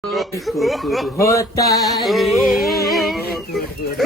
होता है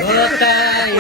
होता है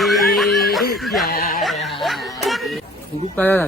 प्यारा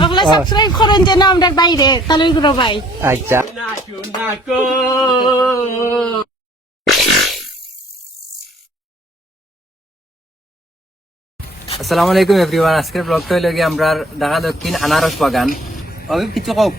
ওগুলো সাবস্ক্রাইব করেন যেন আমরা বাইরে তাহলে ওইগুলো ভাই আচ্ছা নাচো নাকো আসসালামু আলাইকুম এভরিওয়ান আজকের ব্লগটা হইল গিয়ে আমরা ঢাকা দক্ষিণ আনারস বাগান অভি কিছু কও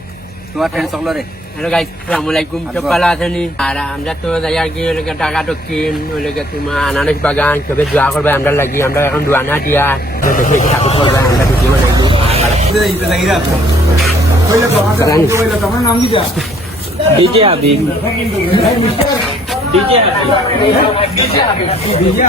তোমার ফ্রেন্ড সকলরে হ্যালো গাইস আসসালামু আলাইকুম সব ভালো আছেনি আর আমরা তো যাই আর কি ওইলেগে টাকা দক্ষিণ ওইলেগে তোমার আনারস বাগান সবে দোয়া করবে আমরা লাগি। আমরা এখন দোয়া না দিয়া ঠাকুর করবে আমরা ভিডিও বানাইলি ডিজে আবি। ডিজে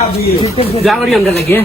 আবি। যা করি আমরা লাগে।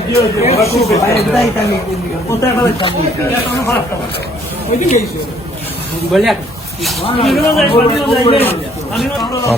বলে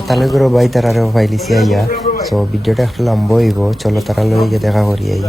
তাহলে করে ভাই তারারেও পাইলিছি আইয়া। সো ভিডিওটা একটু লম্বা হইব। চলো তারা লই গিয়ে দেখা করি আই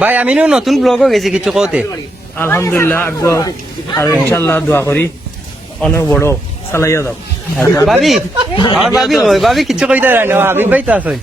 ভাই আমিও নতুন ব্লগ ব্লগও গেছি কিছু কওতে। আলহামদুলিল্লাহ আগ্রহ আর ইনশাল্লাহ দোয়া করি অনেক বড় চালাইয়া দাও আচ্ছা ভাবি আমার ভাবি ভাবি কিছু কইতে রাই না? হাবিব ভাই তো আসই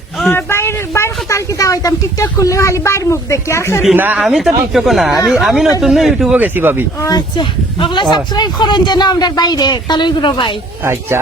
বাইরে বাইরে কথা আর কিতা হইতাম টিকটক খুললে খালি মুখ দেখি আর না আমি তো টিকটক না আমি আমি নতুন ইউটিউবে গেছি ভাবি। আচ্ছা। ওগুলো সাবস্ক্রাইব করেন যেন আমরা বাইরে তাহলে ওইগুলো ভাই আচ্ছা।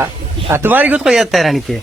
আর তোমার ইগুত কইয়া তাই রানিতে?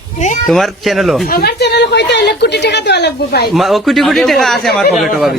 তোমার চ্যানেলও আমার চ্যানেল কইতে হইলে কোটি টাকা দেওয়া লাগবে ভাই। ও কোটি কোটি টাকা আছে আমার পকেটে ভাবি।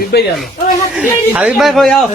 হাবিব ভাই কই আও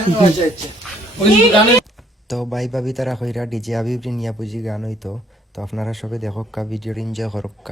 তো ভাই ভাবি তারা কইরা ডিজে আবিব নিয়া বুঝি গান হইতো। তো আপনারা সবে দেখক কা ভিডিও এনজয় করক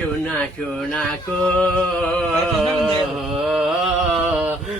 সোনা সোনা কো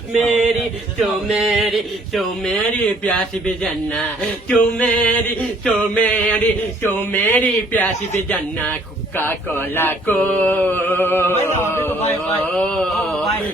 मेरी तो मेरी तो मेरी प्यासी भी जन्ना तो मेरी तो मेरी तो मेरी प्यासी भी जन्ना कुका कोला को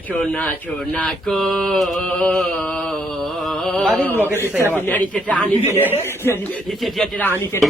सोना सोना को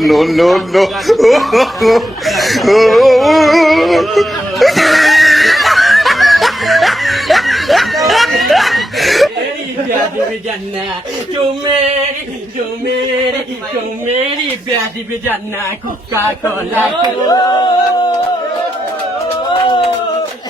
No, no, no. জান্না চুমেরি চুমেরি চুমেরি প্যাদি জান্না কোকা কোলা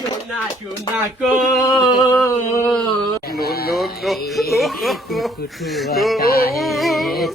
চুনা চুনা কো।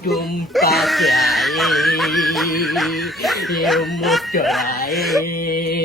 টুম্পা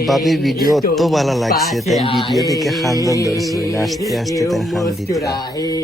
বাবি ভিডিও অত ভালো লাগছে তাই ভিডিও দেখে খানদান ধরছে আস্তে আস্তে তার খান দিতে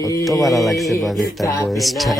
অত ভালো লাগছে বাবির তার বয়সটা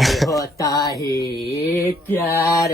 প্যার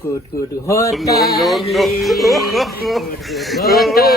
কুটকুট হতা হতা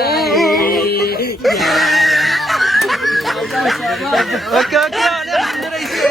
ওকে ওকে অনেক সুন্দর হইছে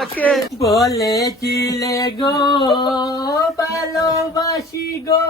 ওকে বলেছিলে গো ভালোবাসি গো।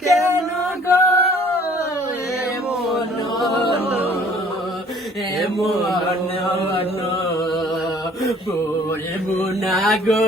কেন গো? এমন এমন বলব না গো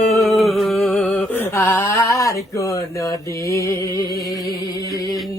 আর কোন দিন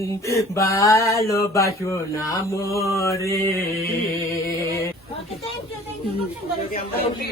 ভালোবাসো না মরে।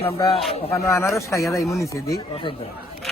আমরা ওখানে আনারস খাইয়া যাইমু নিচে দি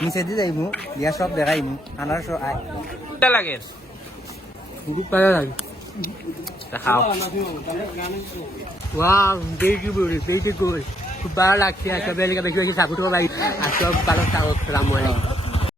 নিচে দি যাইমু দিয়া সব দেখাইমু আনারস আয় লাগে? লাগে। খাও ওয়াও বিউটিফুল বিউটিফুল খুব ভালো লাগছে সব এলাকা বেশি বেশি সাপোর্ট করবাই আর সব ভালো